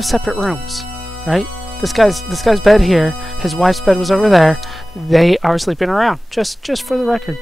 have separate rooms, right? This guy's this guy's bed here. His wife's bed was over there. They are sleeping around. Just just for the record.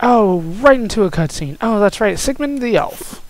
Oh, right into a cutscene. Oh, that's right. Sigmund the elf.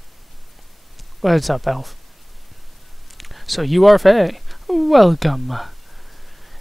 What's up, elf? So you are Fei. Welcome.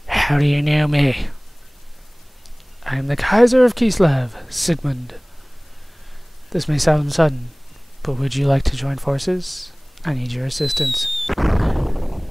How do you know me? I am the Kaiser of Kislev, Sigmund. This may sound sudden, but would you like to join forces? I need your assistance.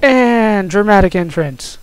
And dramatic entrance.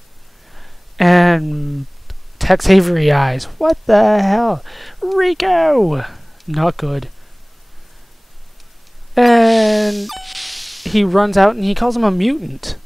And Tex Avery eyes. What the hell? Rico! Not good. And he runs out and he calls him a mutant.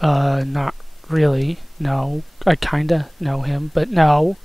Uh, not really. No. I kinda know him, but no.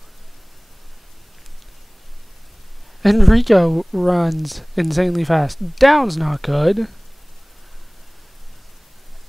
Enrico runs insanely fast. Down's not good.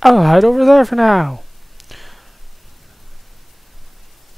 I'll hide over there for now.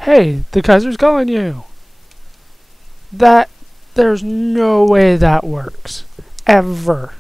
Hey, the Kaiser's calling you. That, there's no way that works. Ever.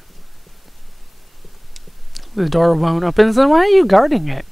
The door won't open, then why are you guarding it?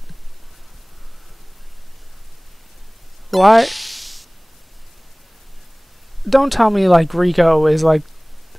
Why? Don't tell me like Rico is like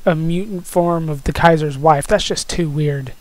a mutant form of the Kaiser's wife. That's just too weird.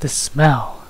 The smell.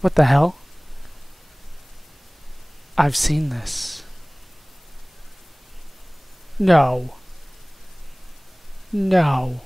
What the hell? I've seen this. No. No.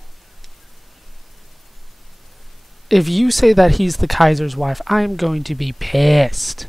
If you say that he's the Kaiser's wife, I'm going to be pissed.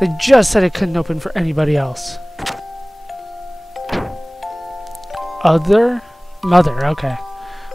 They just said it couldn't open for anybody else. Other? Mother, okay.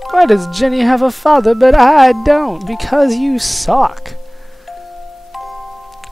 Why does Jenny have a father but I don't? Because you suck.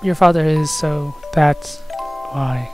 Your father is, so that's why.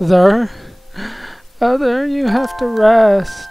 There? Other, you have to rest.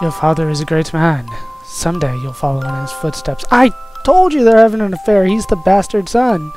Your father is a great man. Someday you'll follow in his footsteps. I told you they're having an affair. He's the bastard son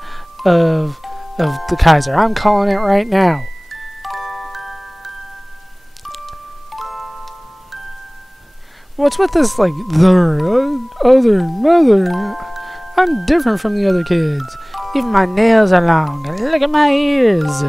of of the Kaiser. I'm calling it right now. What's with this, like, the other mother? I'm different from the other kids. Even my nails are long. Look at my ears.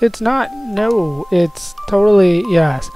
It's not, no. It's totally, yes.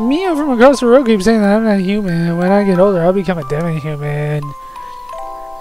Mia from across the road keeps saying that I'm not human. When I get older, I'll become a demi-human.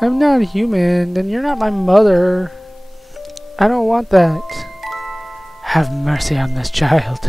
I'm not human, and you're not my mother. I don't want that. Have mercy on this child.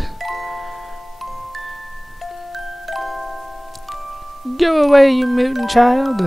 Go away, you mutant child.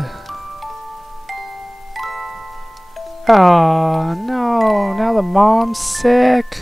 Oh, no. Now the mom's sick.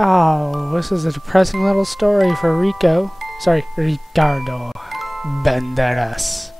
Oh, this is a depressing little story for Rico. Sorry, Ricardo Banderas.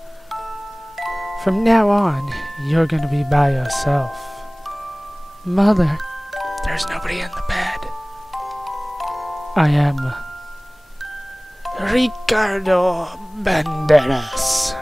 From now on, you're gonna be by yourself. Mother, there's nobody in the bed. I am Ricardo Banderas.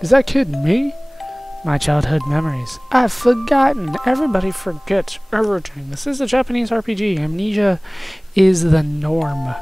Is that kid me? My childhood memories. I've forgotten. Everybody forgets everything. This is a Japanese RPG. Amnesia is the norm.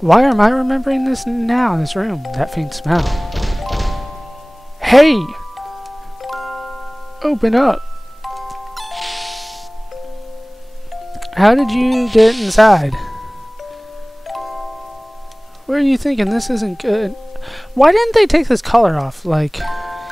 Why am I remembering this now, this room? That faint smell. Hey! Open up. How did you get inside? What are you thinking? This isn't good. Why didn't they take this color off? Like...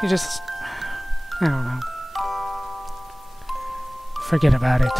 He just... I don't know. Forget about it.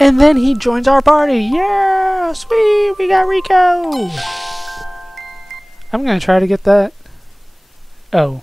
And then he joins our party! Yeah! Sweet! We got Rico! I'm gonna try to get that... Oh.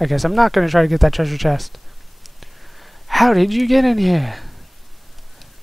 I guess I'm not gonna try to get that treasure chest. How did you get in here?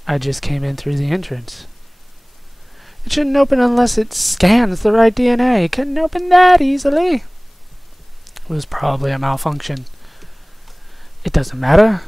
I just came in through the entrance. It shouldn't open unless it scans the right DNA. It couldn't open that easily was probably a malfunction. It doesn't matter.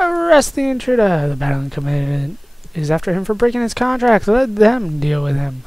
Arrest the intruder. The battling committee is after him for breaking his contract. Let them deal with him.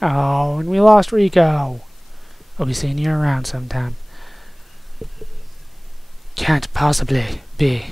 Oh, and we lost Rico. I'll be seeing you around sometime. Can't possibly be.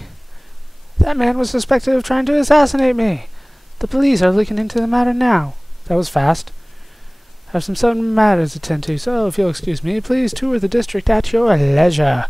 That man was suspected of trying to assassinate me. The police are looking into the matter now. That was fast. Have some sudden matters to attend to, so if you'll excuse me, please tour the district at your leisure.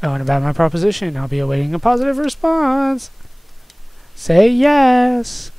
And about my proposition, I'll be awaiting a positive response. Say yes.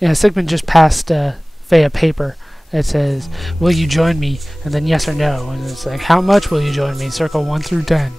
Yeah, Sigmund just passed uh, Fei a paper that says, Will you join me? And then yes or no. And it's like, How much will you join me? Circle 1 through 10.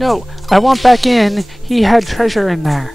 No, I want back in. He had treasure in there.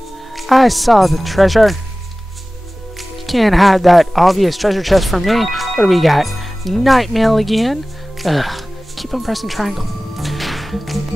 I saw the treasure. Can't hide that obvious treasure chest from me. What do we got? Night mail again? Ugh. Keep on pressing triangle.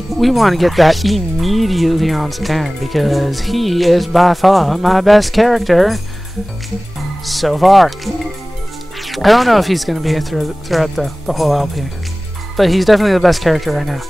We want to get that immediately on Citan because he is by far my best character so far. I don't know if he's going to be through, throughout the, the whole LP, but he's definitely the best character right now.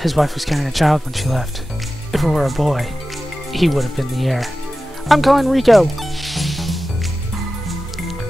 His wife was carrying a child when she left. If it were a boy, he would have been the heir. I'm calling Rico!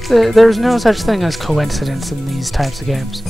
The, there's no such thing as coincidence in these types of games.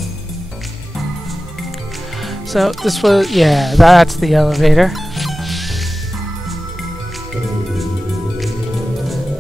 So, this was, yeah, that's the elevator.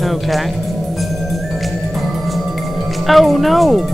Okay. Oh no!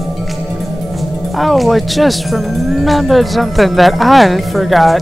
Oh, I just remembered something that I forgot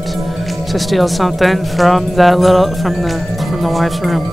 to steal something from that little from the from the wife's room.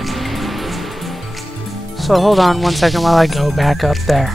So hold on one second while I go back up there.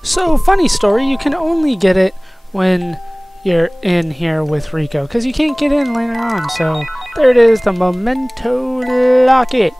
So funny story, you can only get it when you're in here with Rico because you can't get in later on. So there it is, the Memento Locket.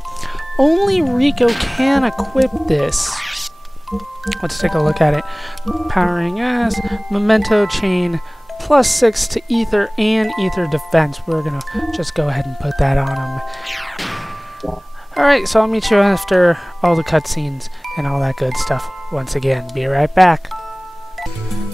Only Rico can equip this. Let's take a look at it. Powering as Memento Chain plus 6 to Ether and Ether Defense. We're going to just go ahead and put that on him. Alright, so I'll meet you after all the cutscenes and all that good stuff. Once again, be right back.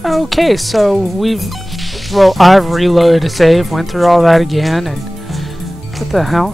Okay, so we've... Well, I've reloaded a save, went through all that again, and... What the hell?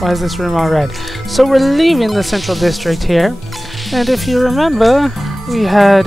Why is this room all red? So we're leaving the Central District here. And if you remember, we had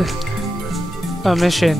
a mission.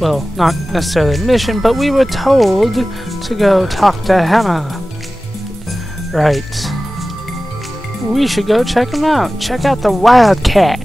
Well, not necessarily a mission, but we were told to go talk to Hammer. Right. We should go check him out. Check out the Wildcat.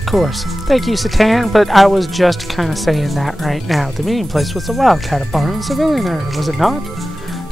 Of course. Thank you, Citan, but I was just kind of saying that right now. The meeting place was the Wildcat, a bar in the civilian area, was it not?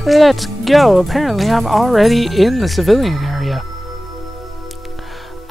Let's go. Apparently I'm already in the civilian area.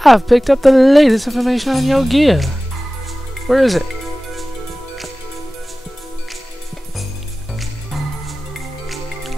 I've picked up the latest information on your gear. Where is it?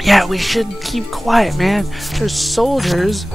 Yeah, we should keep quiet, man. There's soldiers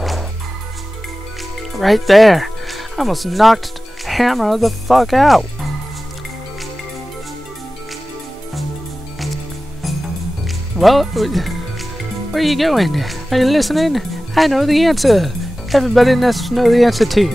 right there. I almost knocked Hammer the fuck out. Well, where are you going? Are you listening? I know the answer. Everybody to know the answer too.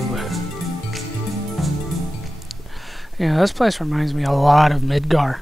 Yeah, this place reminds me a lot of Midgar.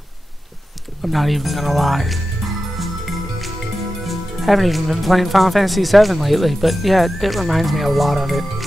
I'm not even gonna lie. I haven't even been playing Final Fantasy VII lately, but yeah, it reminds me a lot of it.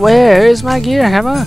Where is my gear, Hammer?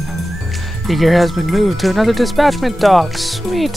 Your gear has been moved to another dispatchment dock. Sweet.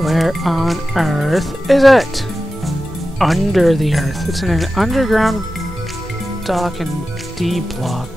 Where on earth is it? Under the earth. It's in an underground dock in D block.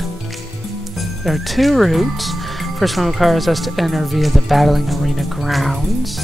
There are two routes. First one requires us to enter via the battling arena grounds.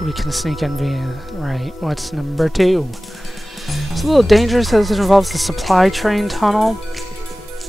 We can sneak in via... Right, what's number two? It's a little dangerous as it involves the supply train tunnel.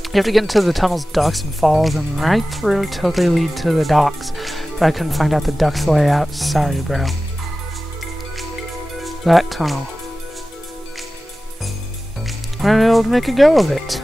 You have to get into the tunnel's ducts and follow them right through till they lead to the docks. But I couldn't find out the ducts layout. Sorry, bro. That tunnel. I'm able to make a go of it.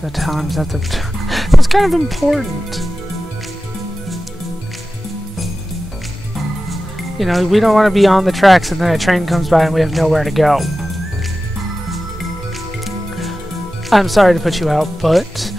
The times that the... That's kind of important. You know, we don't want to be on the tracks and then a train comes by and we have nowhere to go. I'm sorry to put you out, but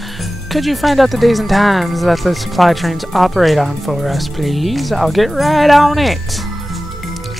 could you find out the days and times that the supply trains operate on for us, please? I'll get right on it.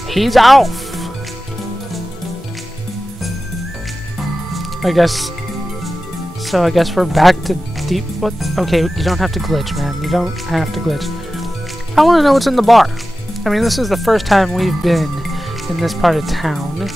He's off. I guess... So I guess we're back to deep... What? Okay, you don't have to glitch, man. You don't have to glitch. I want to know what's in the bar. I mean, this is the first time we've been in this part of town.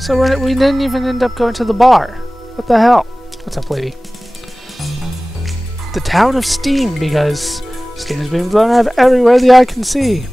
So we're, we didn't even end up going to the bar. What the hell? What's up, lady? The town of Steam, because steam is being blown out everywhere the eye can see.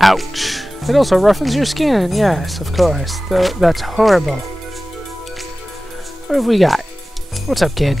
Ouch. It also roughens your skin, yes, of course. Th that's horrible. What have we got? What's up, kid?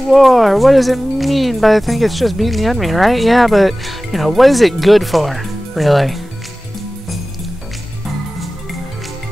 War, what does it mean? But I think it's just beating the enemy, right? Yeah, but, you know, what is it good for, really?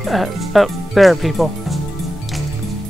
Uh, oh, there are people.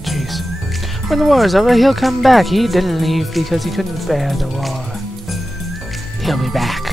Jeez. When the war is over, he'll come back. He didn't leave because he couldn't bear the war. He'll be back.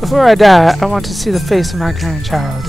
Before I die, I want to see the face of my grandchild.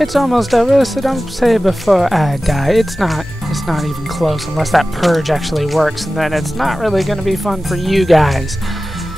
It's almost over, so don't say before I die. It's not. It's not even close unless that purge actually works, and then it's not really going to be fun for you guys.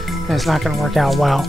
And it's not going to work out well.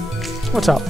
What's up?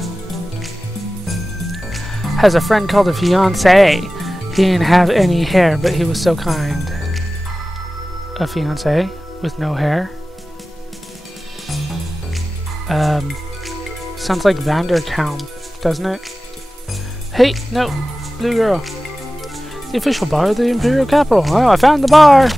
Has a friend called a fiance. He didn't have any hair, but he was so kind. A fiance with no hair? Um, sounds like Vanderkaum, doesn't it? Hey, no, blue girl. The official bar of the Imperial Capital. Oh, I found the bar.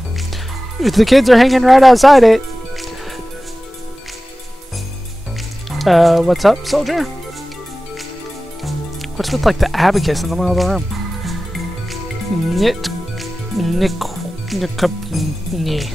The kids are hanging right outside it. Uh, what's up, soldier? What's with like the abacus in the middle of the room? Nit, nick, nick,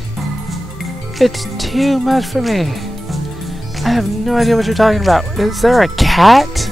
It's too much for me. I have no idea what you're talking about. Is there a cat?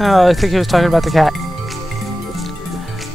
Oh, I think he was talking about the cat.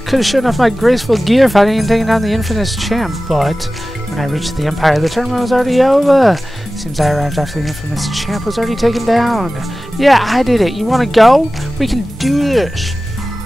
Could have shown off my graceful gear fighting and taking down the infamous champ, but when I reached the Empire, the tournament was already over. Seems I arrived after the infamous champ was already taken down. Yeah, I did it. You want to go? We can do this.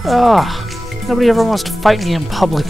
Ugh. Nobody ever wants to fight me in public.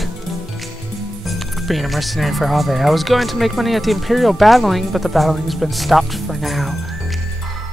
Being a mercenary for Aveh. I was going to make money at the Imperial battling, but the battling's been stopped for now.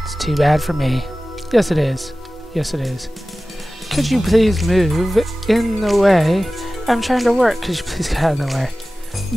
It's too bad for me. Yes, it is. Yes, it is. Could you please move in the way? I'm trying to work. Could you please get out of the way?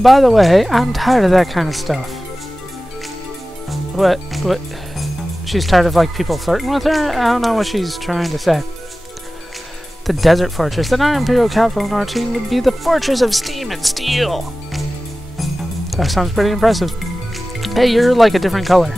By the way, I'm tired of that kind of stuff. What? What? She's tired of, like, people flirting with her? I don't know what she's trying to say. The Desert Fortress. Then our Imperial capital in our team would be the Fortress of Steam and Steel. That sounds pretty impressive. Hey, you're, like, a different color.